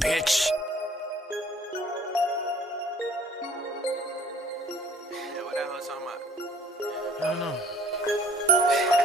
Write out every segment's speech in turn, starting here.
bitch. Yeah, what that hoe talking about? I don't know.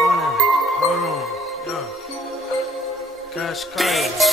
Hold on, hold on, yeah. Cash cards,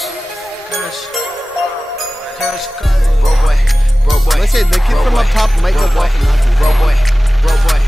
cash, cash cards. Bro boy, bro boy. Let's say the kid bro from boy, up top might bro go boy, off and not to. Bro boy, bro boy,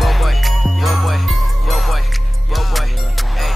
bro boy, bro boy, bro boy, bro boy. Hey.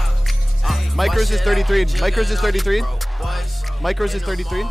Uh, Micros is 33. Micros is 33. Micros is 33.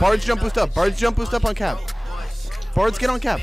Bards jump boost up. Bards jump boost up on cap. Bards get on cap.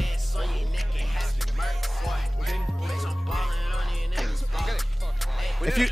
If you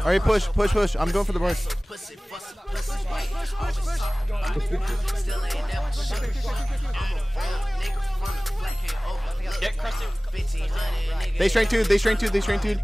All right, push, push, push. I'm going for the break. They strain two. They strain two. They strain two.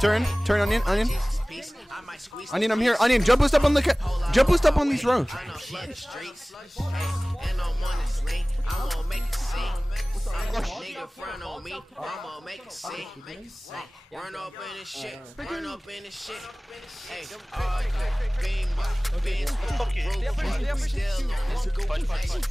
Turn, turn onion, onion. Onion, I'm here. Onion, jump boost up on the ca jump boost up on these roads.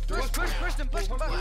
Push, push, push push push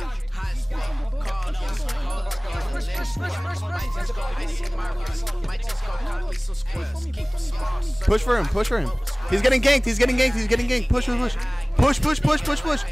Push for him. Push for him. He's getting ganked. He's getting ganked. He's getting ganked. Push, push, push, push, push, push, push, push.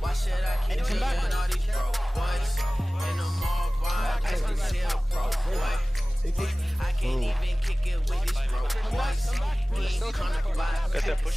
Why should I keep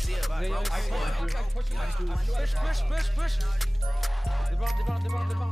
Push, push, push, push. Devant, devant, devant, devant.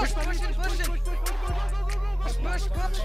Push, push, push, push, push, push, push.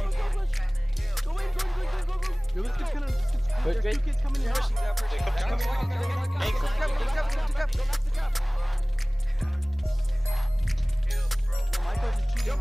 Get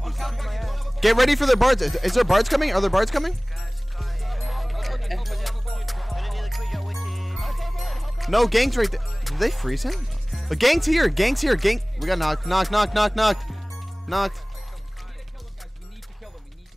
Get ready for their bards. Is, is there bards coming? Are there bards coming? God. No, gang's right there. Did they freeze him? A gang's here. Gang's here. Gang. We got knocked. Knock. Knock. Knock. Knock. Knocked.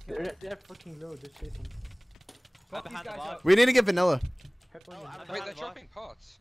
They're, they're fucking low, just chase. We need to get vanilla. Wait, they're dropping pots.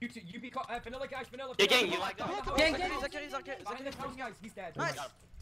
You two, you be call, uh, vanilla guys, vanilla. Yeah, gang, you like that? vanilla, Gang, vanilla, gang, Zachary, Zachary, Behind Zachary, the house, guys, he's dead. Nice.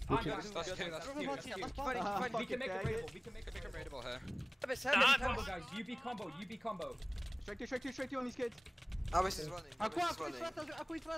That's that's that's. We can make it raidable. We can make it raidable. raidable here. Seven, seven, Combo seven. guys, UB combo, UB combo. Strike two, strike two, strike two on these kids. Abyss is running. À quoi, Abyss à is quoi, running. à quoi, à quoi,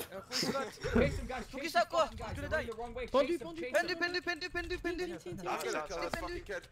Chase him guys, chase Focus him up, quoi. fucking guys. Gonna They're running die. the wrong way. Pendu, Chase him, pendu. chase Pendu, him. pendu, pendu, pendu, pendu. I'm gonna kill this fucking kid.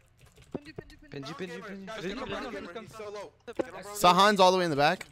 Pendu, pendu, pendu. So low. Sahan's all the way in the back.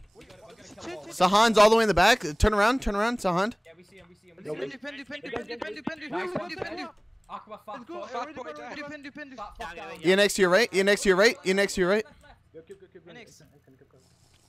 Sahan's all the way in the back. Turn around. Turn around. Sahan. Yeah, we see him, we see him. Pendu, pendu, pendu, pendu, pendu, pendu. Nice one, Pendu, pendu. Aqua, fuck, go. fuck, Fat boy down. Pendu, pendu, pendu. fuck, fuck down. Ian next to your right. Ian next to your right. Ian next to your right.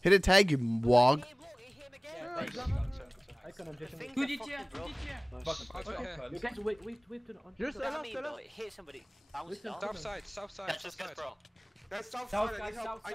Hit Hit tag, you wog. Wait, wait, wait. Just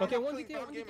Okay, one DTR, good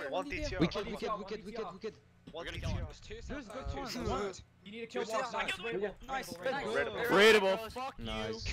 Nice.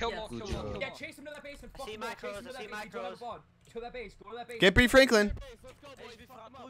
Get B Franklin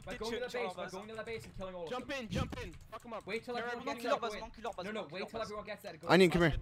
by going to the base, by going to the base and killing all jump of them. Jump in, jump in. Fuck him up. Wait till everyone gets that. No, no, wait till everyone gets that. Go I need, come here.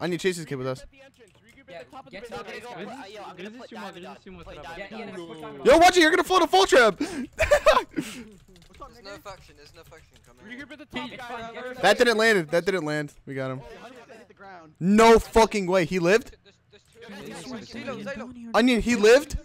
I need Chase's kid with us. Yo, watch it, you're gonna float a full trap. There's no faction, there's no faction coming. That didn't land, that didn't land. We got him. No fucking way, he lived? Onion, he lived?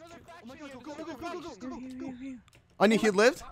I knew he had lived?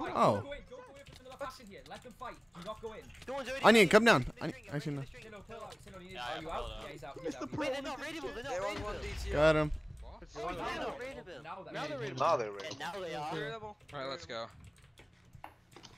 Oh. I need him, come down. I need, actually. Got him. Now they're raidable. Now they're raidable. Alright, let's go.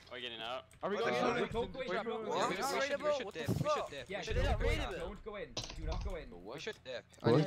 Are we getting out? Are we going in? We should dip. We should dip. We should dip. Don't go in. Do not go in. We should dip. Wait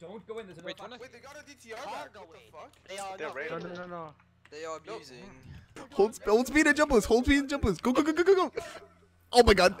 don't go in. There's another wait, faction. wait, they got a DTR back, what the fuck? They are They're. No, no, no, no. They are abusing. Hold, hold speed and jump boost. Hold speed and jump boost. Go, go, go, go, go, go. Oh my god.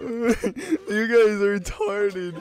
you guys are retarded.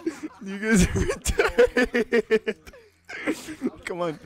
You guys are retarded. Come on.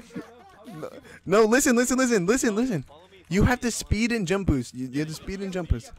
No, no, listen, listen, listen, listen, listen. You have to speed and jump boost. You, you have to speed and jump boost.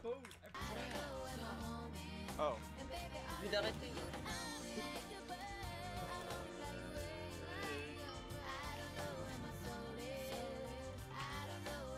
Oh. You done it, thing?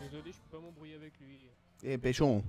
Désolé, je peux pas m'embrouiller avec lui. Eh, péchon.